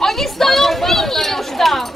Oni stoją w linii już tam!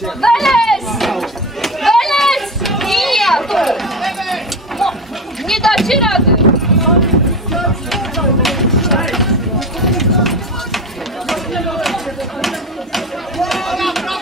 Beles! Beles! Linia! No, nie dacie rady!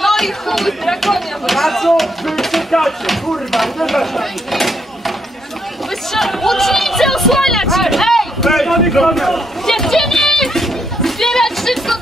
No i chuj, drakonia! Na co wy czekacie? Kurwa, uderzasz. Łucznicy osłaniać! Ej, Dziewczyny! Zbierać szybko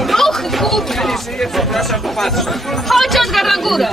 Ruchy, kurwa! Przepraszam, popatrzę. Chodź Edgar na górę!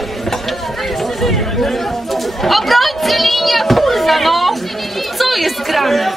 Obrońcy, linia, kurwa, no! Co jest grane?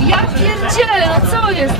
Nie. Ja pierdzielę, no co jest?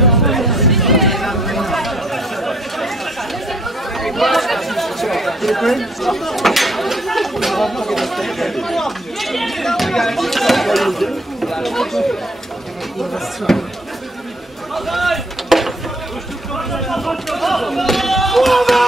Ulan!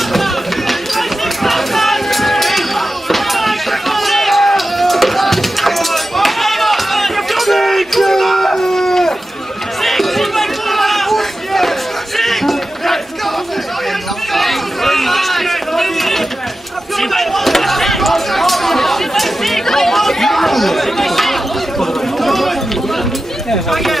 Oh, yeah.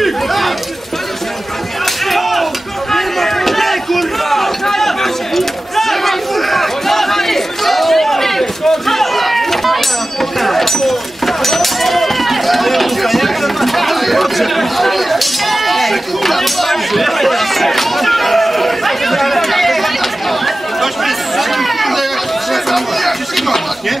Nie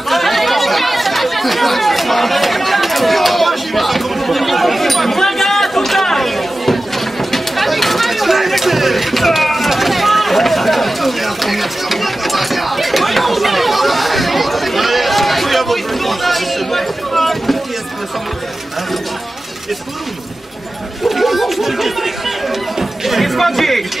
wchodzić!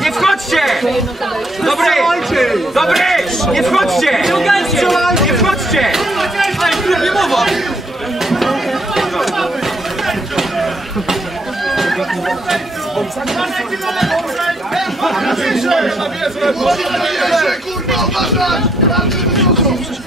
Nie wchodźcie! Dobry! Dobry! Nie wchodźcie! Nie wchodźcie! Nie mowa!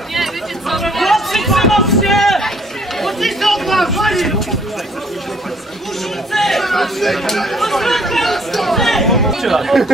Nie, wiecie co? Zatrzymał się! Pocisnę od was!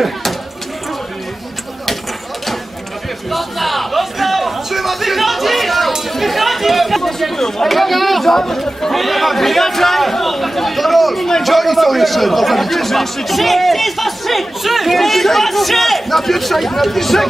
Wali! Gdzie oni są jeszcze? Do zabicia? Trzy! Trzy! Jest was trzy! Na pierwszej, na pierwszej!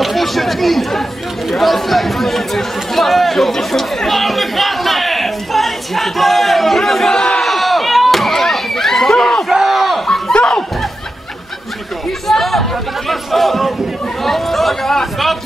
Otwórzcie drzwi! Palić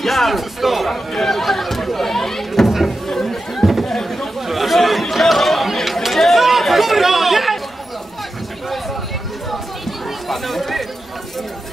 Jaru!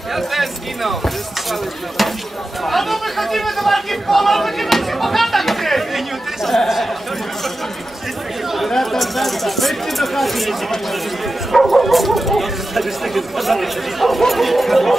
Ja też zginął! A no wychodzimy do walki w polo, będziemy się pogadać ty!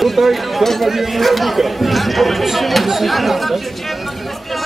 Tutaj zawaliłem łucznika.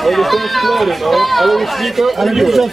Ale są sklery, no. Ale łucznika Ale nie swojego.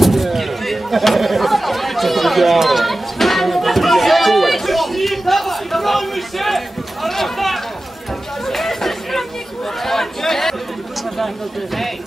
Nie. Widziałem. Albo strzelaj!